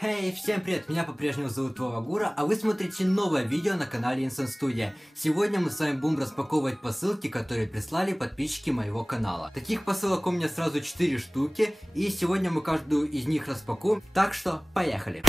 Хей, hey, всем привет, меня по-прежнему зовут Вова Гура, а вы смотрите новое видео на канале Instant Studio. Сегодня мы с вами будем распаковывать посылки, которые прислали подписчики моего канала. Таких посылок у меня сразу 4 штуки, и сегодня мы каждую из них распакуем, так что поехали.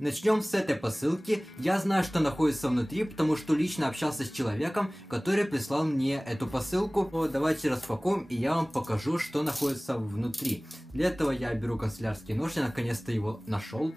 Начнем с этой посылки. Я знаю, что находится внутри, потому что лично общался с человеком, который прислал мне эту посылку. Вот, давайте распакуем, и я вам покажу, что находится внутри. Для этого я беру канцелярский нож, я наконец-то его нашел.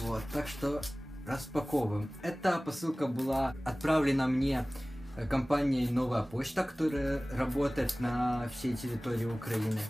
Вот, так что распаковываем. Эта посылка была отправлена мне э, компанией Новая Почта, которая работает на всей территории Украины.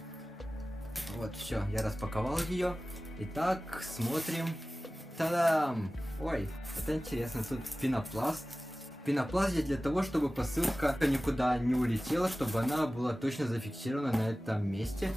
Вот, все, я распаковал ее. Итак, смотрим. Та-дам! Ой, это интересно, тут пенопласт. Пенопласт здесь для того, чтобы посылка никуда не улетела, чтобы она была точно зафиксирована на этом месте.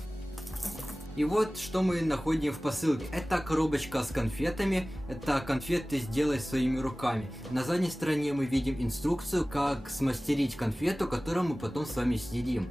И вот что мы находим в посылке. Это коробочка с конфетами. Это конфеты сделай своими руками. На задней стороне мы видим инструкцию, как смастерить конфету, которую мы потом с вами съедим.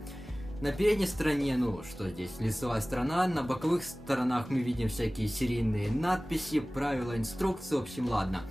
На передней стороне, ну, что здесь, лицевая сторона, на боковых сторонах мы видим всякие серийные надписи, правила, инструкции, в общем, ладно.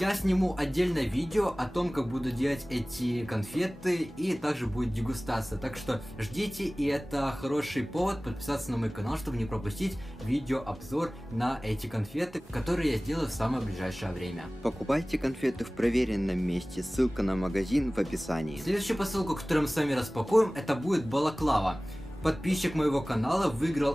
Я сниму отдельное видео о том, как буду делать эти конфеты, и также будет дегустация. Так что ждите, и это хороший повод подписаться на мой канал, чтобы не пропустить видео-обзор на эти конфеты, которые я сделаю в самое ближайшее время. Покупайте конфеты в проверенном месте, ссылка на магазин в описании. Следующую посылку, которую мы с вами распакуем, это будет балаклава подписчик моего канала выиграл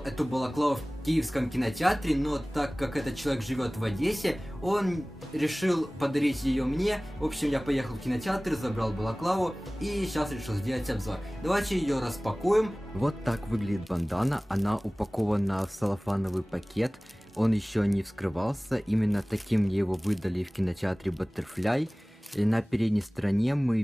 эту балаклаву в Киевском кинотеатре, но так как этот человек живет в Одессе, он решил подарить ее мне. В общем, я поехал в кинотеатр, забрал балаклаву и сейчас решил сделать обзор. Давайте ее распакуем. Вот так выглядит бандана, она упакована в салофановый пакет. Он еще не вскрывался, именно таким мне его выдали в кинотеатре Butterfly. И на передней стороне мы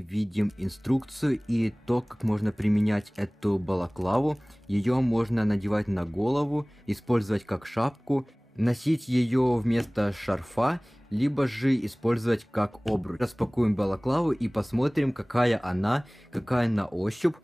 видим инструкцию и то, как можно применять эту балаклаву. Ее можно надевать на голову, использовать как шапку, носить ее вместо шарфа, либо же использовать как обруч. Распакуем балаклаву и посмотрим, какая она, какая на ощупь.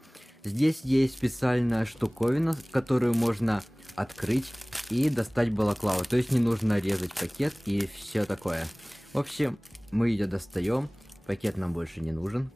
Здесь есть специальная штуковина, которую можно открыть и достать балаклаву. То есть не нужно резать пакет и все такое. В общем, мы ее достаем. Пакет нам больше не нужен.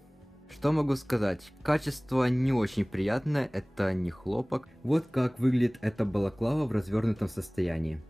Что могу сказать? Качество не очень приятное, это не хлопок. Вот как выглядит эта балаклава в развернутом состоянии.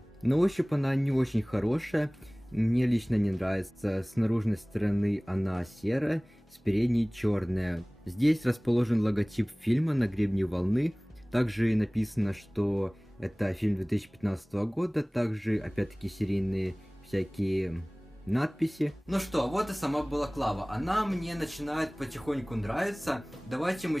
На ощупь она не очень хорошая. Мне лично не нравится. С наружной стороны она серая, с передней черная. Здесь расположен логотип фильма на гребне волны. Также написано, что это фильм 2015 года. Также, опять-таки, серийные всякие надписи. Ну что, вот и сама балаклава. Она мне начинает потихоньку нравиться. Давайте мы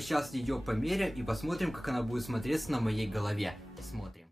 сейчас ее померяем и посмотрим, как она будет смотреться на моей голове. Смотрим.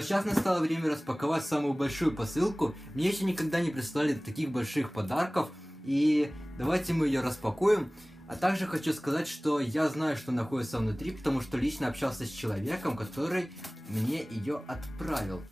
Сейчас настало время распаковать самую большую посылку. Мне еще никогда не прислали таких больших подарков. И давайте мы ее распакуем. А также хочу сказать, что я знаю, что находится внутри, потому что лично общался с человеком, который мне ее отправил.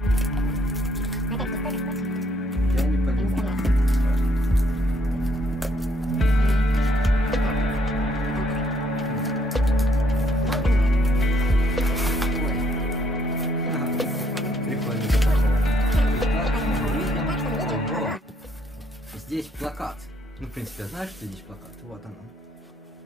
В принципе, знаю, что здесь плакат. Вот он.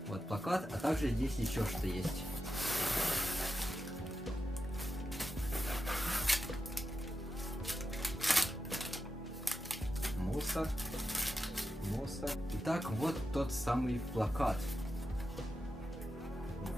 Вот плакат, а также здесь еще что есть. Мусор. Мусор. Итак, вот тот самый плакат.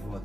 Вот.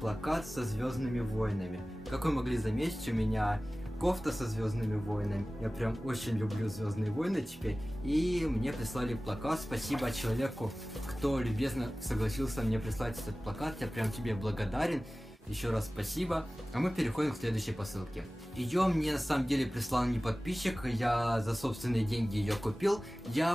Плакат со Звездными войнами. Как вы могли заметить, у меня кофта со Звездными войнами. Я прям очень люблю Звездные войны теперь. И мне прислали плакат. Спасибо человеку, кто любезно согласился мне прислать этот плакат. Я прям тебе благодарен. Еще раз спасибо. А мы переходим к следующей посылке. Ее мне на самом деле прислал не подписчик, я за собственные деньги ее купил. Я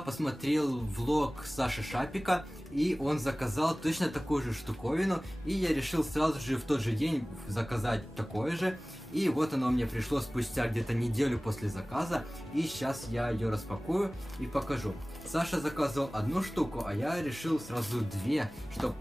посмотрел влог Саши Шапика, и он заказал точно такую же штуковину, и я решил сразу же в тот же день заказать такое же. И вот оно мне пришло спустя где-то неделю после заказа, и сейчас я ее распакую и покажу. Саша заказывал одну штуку, а я решил сразу две, чтобы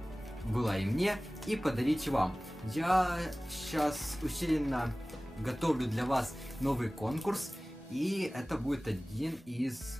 была и мне, и подарить вам. Я сейчас усиленно готовлю для вас новый конкурс, и это будет один из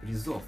призов.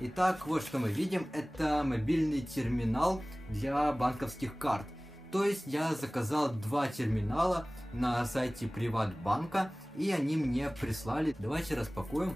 Итак, вот что мы видим, это мобильный терминал для банковских карт. То есть я заказал два терминала на сайте Приватбанка, и они мне прислали. Давайте распакуем.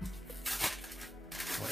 Ой,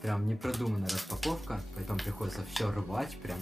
прям непродуманная распаковка, поэтому приходится все рвать прям.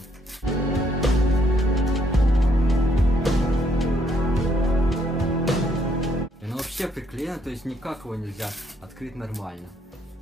Оно вообще приклеено, то есть никак его нельзя открыть нормально.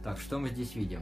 Так, что мы здесь видим?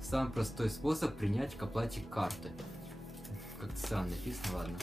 Самый простой способ принять к оплате карты. Как-то странно написано, ладно.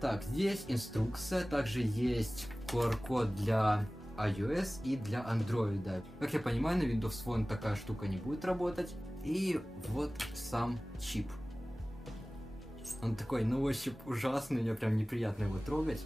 Так, здесь инструкция, также есть QR-код для iOS и для Android. Как я понимаю, на Windows Phone такая штука не будет работать. И вот сам чип. Он такой на ощупь ужасный, мне прям неприятно его трогать.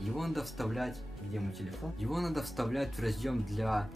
Его надо вставлять... Где мой телефон? Его надо вставлять в разъем для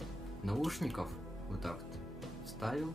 наушников. Вот так вот. Вставил.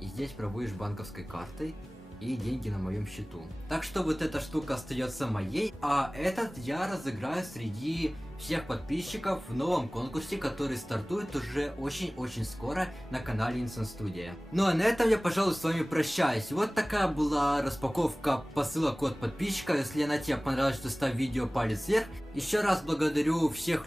И здесь проводишь банковской картой и деньги на моем счету. Так что вот эта штука остается моей, а этот я разыграю среди всех подписчиков в новом конкурсе, который стартует уже очень-очень скоро на канале Inson Studio. Ну а на этом я, пожалуй, с вами прощаюсь. Вот такая была распаковка посылок от подписчика. Если она тебе понравилась, то ставь видео палец вверх. Еще раз благодарю всех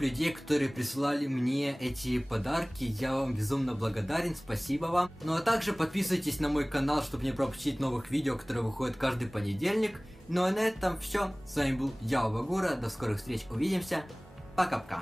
людей, которые присылали мне эти подарки. Я вам безумно благодарен, спасибо вам. Ну а также подписывайтесь на мой канал, чтобы не пропустить новых видео, которые выходят каждый понедельник. Ну а на этом все. С вами был я, Вагура. До скорых встреч, увидимся. 不及格